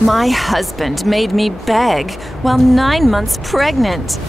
My husband made me beg while nine months pregnant.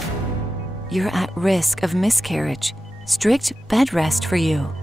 You're at risk of miscarriage. Strict bed rest for you.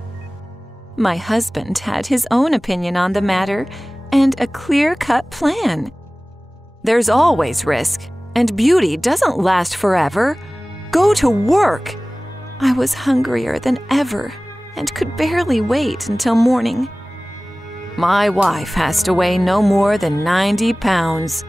My husband had his own opinion on the matter and a clear cut plan. There's always risk, and beauty doesn't last forever. Go to work! I was hungrier than ever and could barely wait until morning. My wife has to weigh no more than 90 pounds.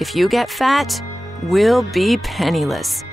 If you get fat, we'll be penniless.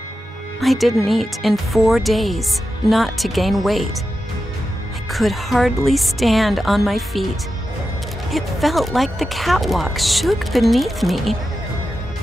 I didn't eat in four days, not to gain weight. I could hardly stand on my feet. It felt like the catwalk shook beneath me.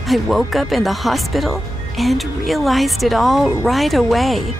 I woke up in the hospital and realized it all right away.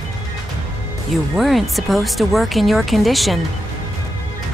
You weren't supposed to work in your condition.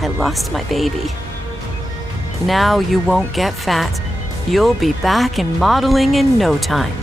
I lost my baby. Now you won't get fat. You'll be back in modeling in no time.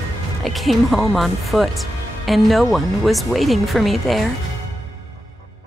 I came home on foot, and no one was waiting for me there.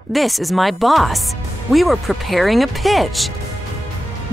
This is my boss. We were preparing a pitch.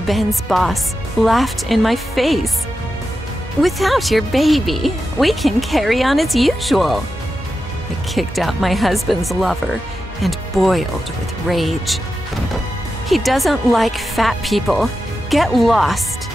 Ben's boss laughed in my face. Without your baby, we can carry on as usual. I kicked out my husband's lover and boiled with rage. He doesn't like fat people. Get lost.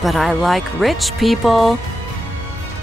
But I like rich people.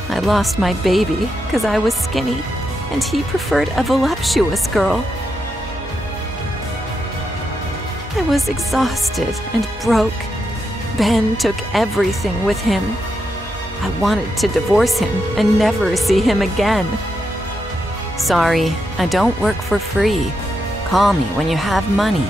I lost my baby because I was skinny, and he preferred a voluptuous girl. I was exhausted and broke. Ben took everything with him. I wanted to divorce him and never see him again. Sorry, I don't work for free. Call me when you have money.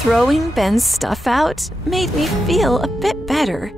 Throwing Ben's stuff out made me feel a bit better.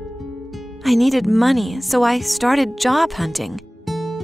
I needed money, so I started job hunting.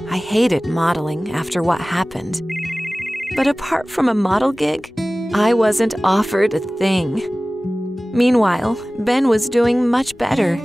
I hated modeling after what happened. But apart from a model gig, I wasn't offered a thing. Meanwhile, Ben was doing much better.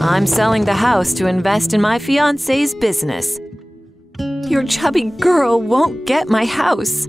I'm selling the house to invest in my fiance's business. Your chubby girl won't get my house.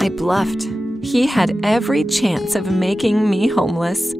I bluffed. He had every chance of making me homeless.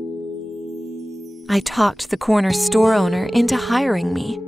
I talked the corner store owner into hiring me.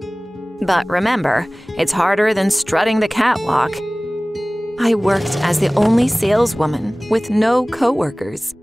But remember, it's harder than strutting the catwalk. I worked as the only saleswoman with no coworkers.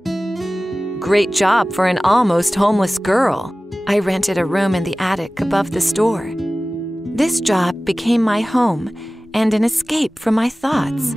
Great job for an almost homeless girl. I rented a room in the attic above the store. This job became my home and an escape from my thoughts.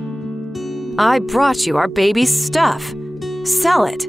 I brought you our baby's stuff. Sell it.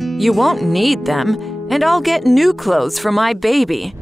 You won't need them, and I'll get new clothes for my baby.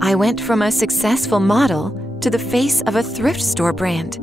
I went from a successful model to the face of a thrift store brand.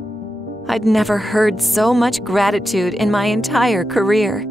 I'd never heard so much gratitude in my entire career.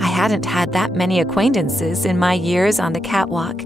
I hadn't had that many acquaintances in my years on the catwalk.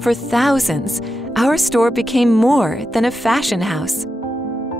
For thousands, our store became more than a fashion house.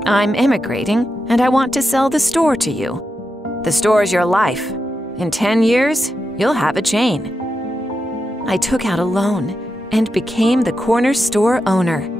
I'm immigrating, and I want to sell the store to you. The store is your life. In 10 years, you'll have a chain. I took out a loan and became the corner store owner.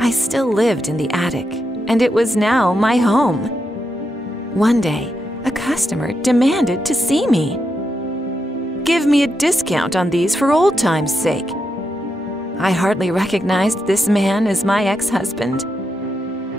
I still lived in the attic, and it was now my home. One day, a customer demanded to see me. Give me a discount on these for old time's sake. I hardly recognized this man as my ex husband.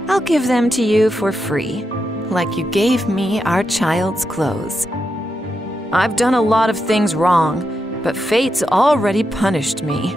I'll give them to you for free, like you gave me our child's clothes. I've done a lot of things wrong, but fate's already punished me.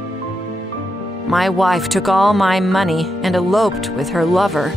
My wife took all my money and eloped with her lover.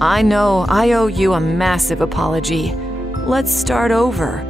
I know I owe you a massive apology. Let's start over.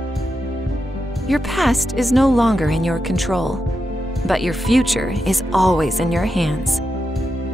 Your past is no longer in your control but your future is always in your hands.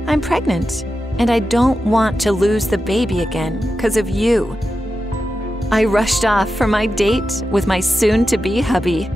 I'm pregnant, and I don't want to lose the baby again because of you. I rushed off for my date with my soon to be hubby.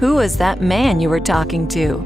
Who was that man you were talking to?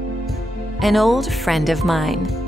An old friend of mine.